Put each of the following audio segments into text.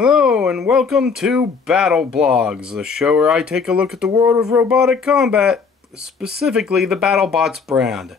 Hello, and welcome to BattleBlogs, the show where I take a look at the world of robotic combat, specifically the BattleBots brand.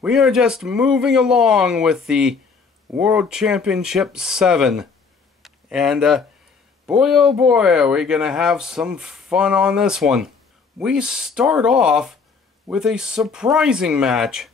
We are just moving along with the World Championship 7. And, uh, boy oh boy, are we gonna have some fun on this one. We start off with a surprising match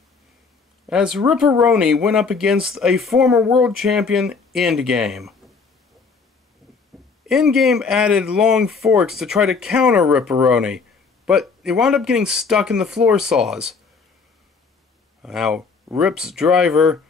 as Ripperoni went up against a former world champion Endgame. Endgame added long forks to try to counter Ripperoni, but it wound up getting stuck in the floor saws. Now, Rip's driver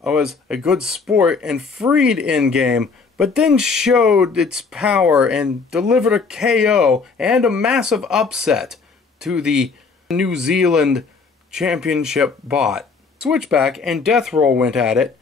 was a good sport and freed Endgame, but then showed its power and delivered a KO and a massive upset to the New Zealand Championship bot. Switchback and Death Roll went at it,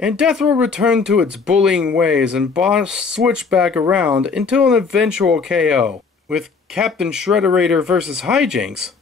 and Death Roll returned to its bullying ways and bossed Switchback around until an eventual KO. With Captain Shredderator versus HiJinx,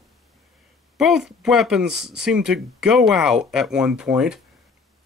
both weapons seemed to go out at one point,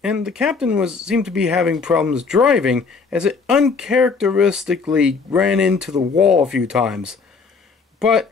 and the captain was seemed to be having problems driving as it uncharacteristically ran into the wall a few times. But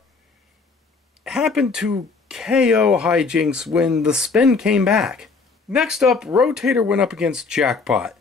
happened to KO HiJinx when the spin came back. Next up, Rotator went up against Jackpot.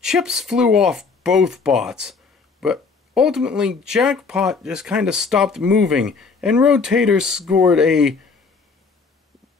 Chips flew off both bots, but ultimately Jackpot just kind of stopped moving, and Rotator scored a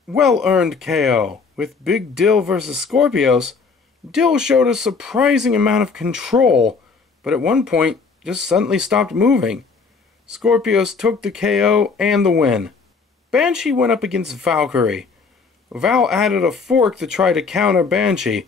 well earned KO. With Big Dill versus Skorpios, Dill showed a surprising amount of control, but at one point just suddenly stopped moving. Skorpios took the KO and the win. Banshee went up against Valkyrie. Val added a fork to try to counter Banshee,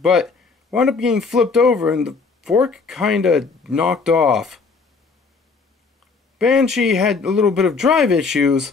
but wound up being flipped over and the fork kinda knocked off. Banshee had a little bit of drive issues,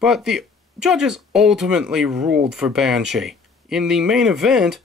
but the judges ultimately ruled for Banshee. In the main event,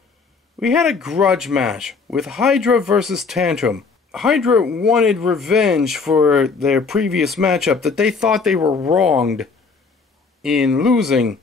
we had a grudge match with Hydra versus Tantrum. Hydra wanted revenge for their previous matchup that they thought they were wronged in losing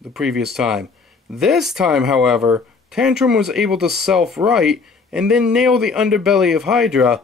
the previous time. This time, however, Tantrum was able to self right and then nail the underbelly of Hydra,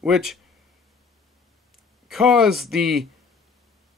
which caused the,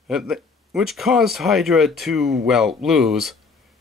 uh, the which caused Hydra to well lose,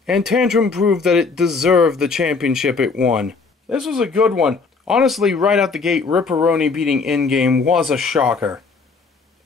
and Tantrum proved that it deserved the championship it won. This was a good one. Honestly, right out the gate, Ripperoni beating Endgame was a shocker,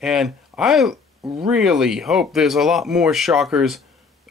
and I really hope there's a lot more shockers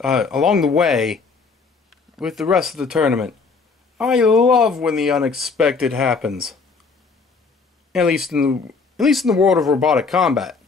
uh, along the way with the rest of the tournament. I love when the unexpected happens. At least in the at least in the world of robotic combat.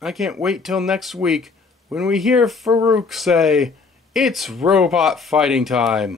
I can't wait till next week when we hear Faruq say, "It's robot fighting time."